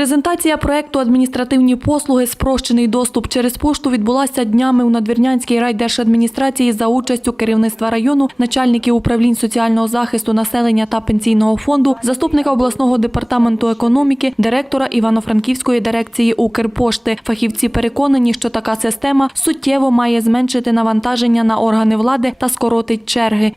Презентація проекту адміністративні послуги спрощений доступ через пошту відбулася днями у Надвірнянській райдержадміністрації за участю керівництва району, начальників управлінь соціального захисту населення та пенсійного фонду, заступника обласного департаменту економіки, директора Івано-Франківської дирекції Укрпошти. Фахівці переконані, що така система суттєво має зменшити навантаження на органи влади та скоротить черги,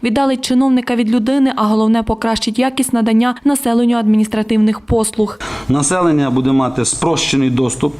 віддалить чиновника від людини, а головне покращить якість надання населенню адміністративних послуг. Населення буде мати спрощений доступ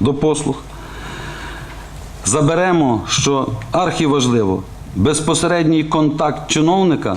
до послуг. Заберемо, що архіважливо, безпосередній контакт чиновника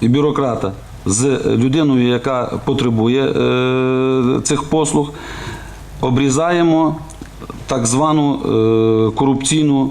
і бюрократа з людиною, яка потребує е, цих послуг, обрізаємо так звану е, корупційну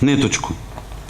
ниточку.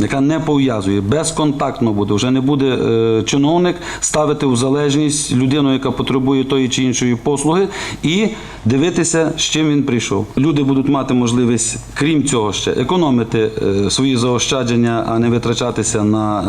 Яка не пов'язує, безконтактно буде. Вже не буде е, чиновник ставити в залежність людину, яка потребує тої чи іншої послуги, і дивитися, з чим він прийшов. Люди будуть мати можливість, крім цього, ще економити е, свої заощадження, а не витрачатися на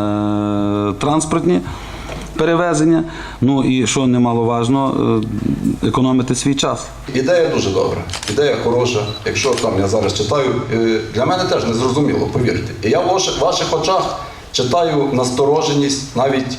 е, транспортні перевезення. Ну і що немаловажно, е, економити свій час. Ідея дуже добра, ідея хороша. Якщо там я зараз читаю, е, для мене теж не зрозуміло, повірте. І я в ваших, очах читаю настороженість, навіть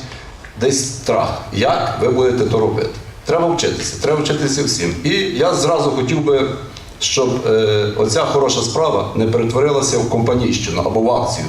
десь страх. Як ви будете то робити? Треба вчитися, треба вчитися всім. І я зразу хотів би, щоб е, оця хороша справа не перетворилася в компанійщину або в акцію.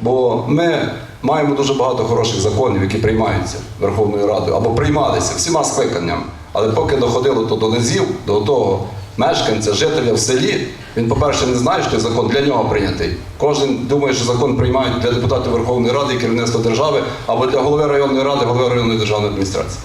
Бо ми маємо дуже багато хороших законів, які приймаються Верховною Радою або приймалися всіма скликаннями. Але поки доходило то до низів, до того мешканця, жителя в селі, він, по-перше, не знає, що закон для нього прийнятий. Кожен думає, що закон приймають для депутатів Верховної Ради і керівництва держави або для голови районної ради, голови районної державної адміністрації.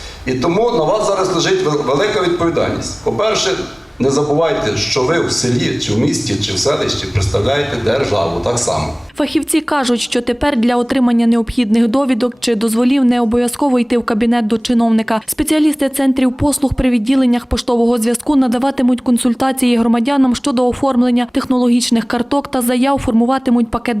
І тому на вас зараз лежить велика відповідальність. По-перше, не забувайте, що ви в селі, чи в місті, чи в селищі представляєте державу так само. Фахівці кажуть, що тепер для отримання необхідних довідок чи дозволів не обов'язково йти в кабінет до чиновника. Спеціалісти центрів послуг при відділеннях поштового зв'язку надаватимуть консультації громадянам щодо оформлення технологічних карток та заяв, формуватимуть пакет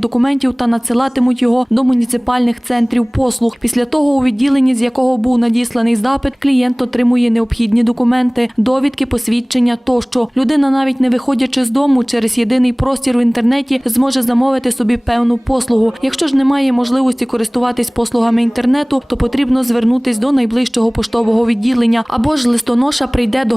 документів та надсилатимуть його до муніципальних центрів послуг. Після того у відділенні, з якого був надісланий запит, клієнт отримує необхідні документи, довідки, посвідчення тощо. Людина, навіть не виходячи з дому через єдиний простір в інтернеті, зможе замовити собі певну послугу. Якщо ж немає можливості користуватись послугами інтернету, то потрібно звернутись до найближчого поштового відділення або ж листоноша прийде до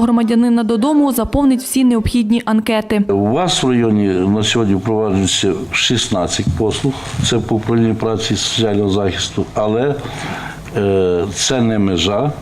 громадянина додому, заповнить всі необхідні анкети. У вас в районі на сьогодні впроваджується 16 послуг. Це по управлінню праці соціального захисту, але е, це не межа.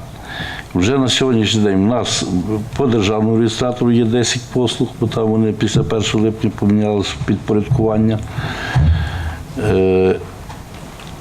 Вже на сьогоднішній день у нас по державному реєстратору є 10 послуг, бо там вони після 1 липня помінялися підпорядкування. Е,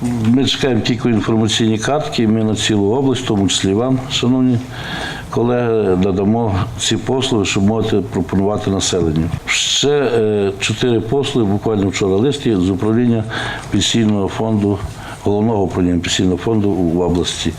ми чекаємо тільки інформаційні картки, ми на цілу область, в тому числі вам, шановні колеги, надамо ці послуги, щоб можете пропонувати населенню. Ще е, чотири послуги, буквально вчора лист є з управління пенсійного фонду, головного управління пенсійного фонду в області.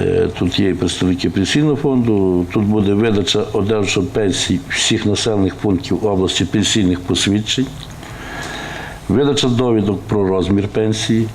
Е, Тут є і представники пенсійного фонду, тут буде видача одержу пенсій всіх населених пунктів області пенсійних посвідчень видача довідок про розмір пенсії,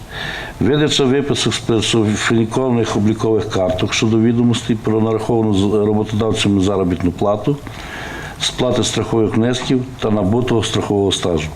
видача виписок з персоніфікованих облікових карток щодо відомостей про нараховану роботодавцями заробітну плату, сплати страхових внесків та набутого страхового стажу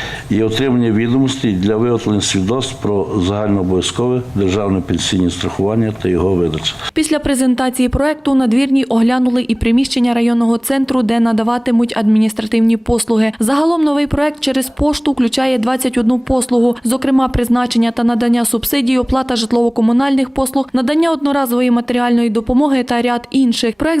і отримання відомостей для виготовлення свідоцтв про загальнообов'язкове державне пенсійне страхування та його видача. Після презентації проекту надвірні оглянули і приміщення районного центру, де надаватимуть адміністративні послуги. Загалом новий проект через пошту включає 21 послугу, зокрема призначення та надання субсидій, оплата житлово-комунальних послуг, надання одноразової матеріальної допомоги та ряд інших. Проект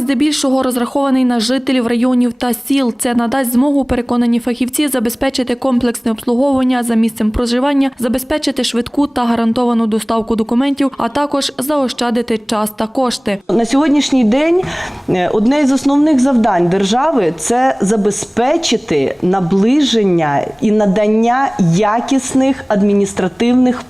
здебільшого розрахований на жителів районів та сіл. Це надасть змогу, переконані фахівці, забезпечити комплексне обслуговування за місцем проживання, забезпечити швидку та гарантовану доставку документів, а також заощадити час та кошти. На сьогоднішній день е, одне із основних завдань держави це забезпечити наближення і надання якісних адміністративних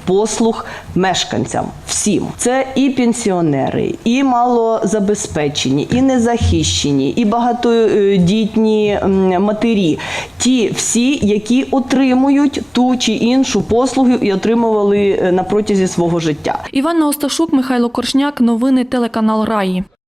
послуг мешканцям. Всім це і пенсіонери, і малозабезпечені, і незахищені, і багатодітні матері. Ті всі, які отримують ту чи іншу послугу і отримували е, на протязі свого життя. Іванна Осташук, Михайло Коршняк. Новини телеканал Раї.